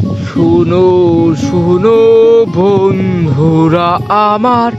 শুনো শুনো বন্ধুরা আমার,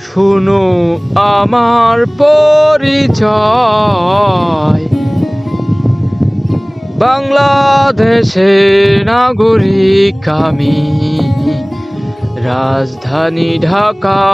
শুনো আমার পরিচয়। বাংলাদেশের নাগরিক আমি, রাজধানী ঢাকা।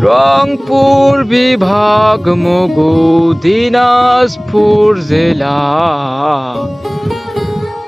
রংপুর বিভাগ, মগু, দিনাজপুর জেলা।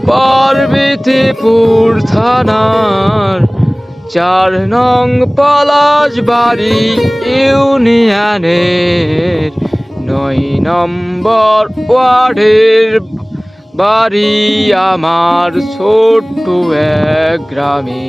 পার্বতীপুর থানার চার নং পলাশবাড়ি ইউনিয়নের নয় নম্বর ওয়ার্ডের বাড়ি আমার ছোট্ট এক গ্রামে।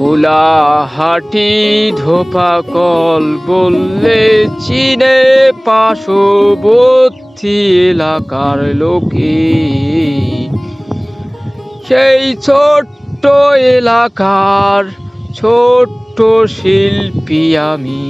ফুলাহাটি ধোপাকল বললে, চিনে পার্শ্ববর্তী এলাকার লোকে, সেই ছোট্ট এলাকার ছোট্ট শিল্পী আমি।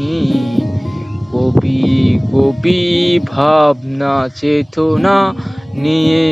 কবি কবি ভাবনা, চেতনা নিয়ে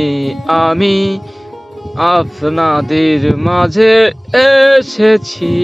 আমি আপনাদের মাঝে এসেছি।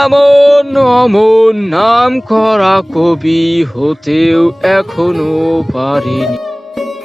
এমন অমন নাম করা কবি হতেও এখনও পারিনি।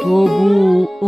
তবু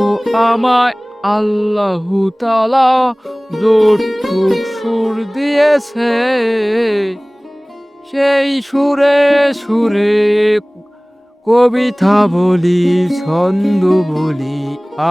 ও আমায় আল্লাহ তালা সুর দিয়েছে, সেই সুরে সুরে কবিতা বলি, ছন্দ বলি,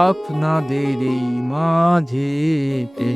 আপনাদের এই মাঝেতে।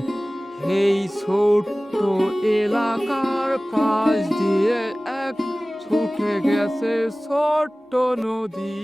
এই ছোট্ট এলাকার পাশ দিয়ে এক ছুটে গেছে ছোট্ট নদী।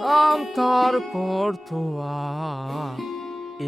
নাম তার পর্তোয়া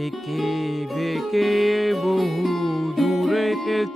একে বেঁকে বহু দূরে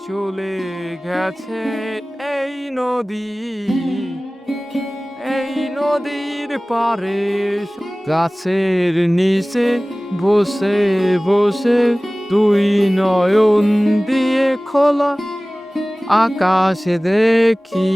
চলে গেছে। নদী, এই নদীর পারে গাছের নিচে বসে বসে তুই নয়ন দিয়ে খোলা আকাশে দেখি।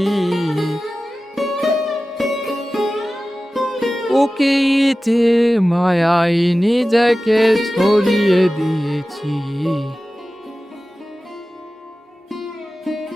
উকিতে মায়াই নিজেকে ছড়িয়ে দিয়েছি।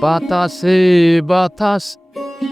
বাতাসে, বাতাস,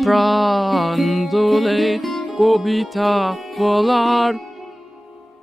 প্রাণ দোলে কবিতা বলার।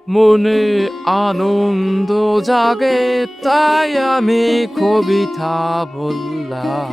মনে আনন্দ জাগে, তাই আমি কবিতা বললাম।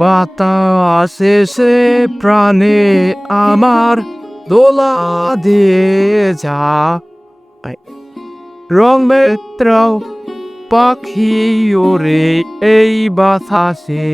বাতাস এসে প্রাণে আমার দোলা দিয়ে যা। রং মেত্রাও পাখি ওরে, এই বাতাসে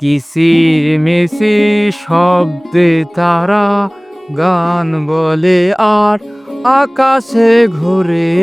কিসির মিসির শব্দে তারা গান বলে আর আকাশে ঘুরে।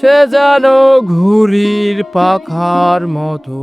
সে যেন ঘুড়ির পাখার মতো।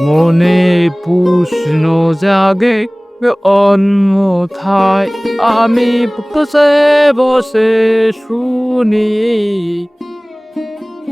মনে প্রশ্ন জাগে অন্যথায় আমি বসে বসে শুনি।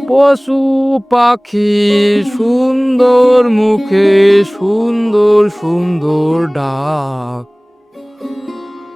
পশু পাখি সুন্দর মুখে সুন্দর সুন্দর ডাক।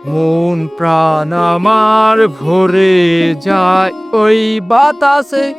মন প্রাণ আমার ভরে যায় ওই বাতাসে।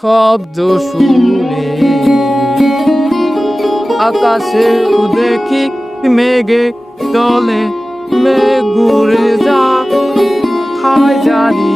শব্দ শুনে আকাশে দেখি মেঘে তলে মেঘ ঘুরে যা খায় জানি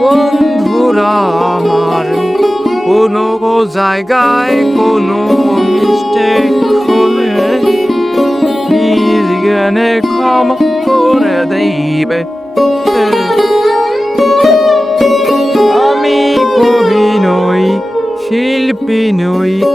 বন্ধুরা আমার, কোনো জায়গায় কোনো মিস্টেক হলে নিজ জ্ঞানে ক্ষমা করে দেবে।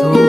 তবু।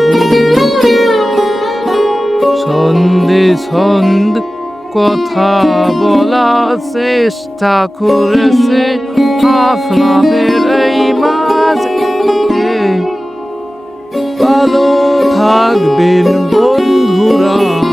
ছন্দে ছন্দ কথা বলা চেষ্টা করেছে আপনাদের এই মাঝে। ভালো থাকবেন বন্ধুরা।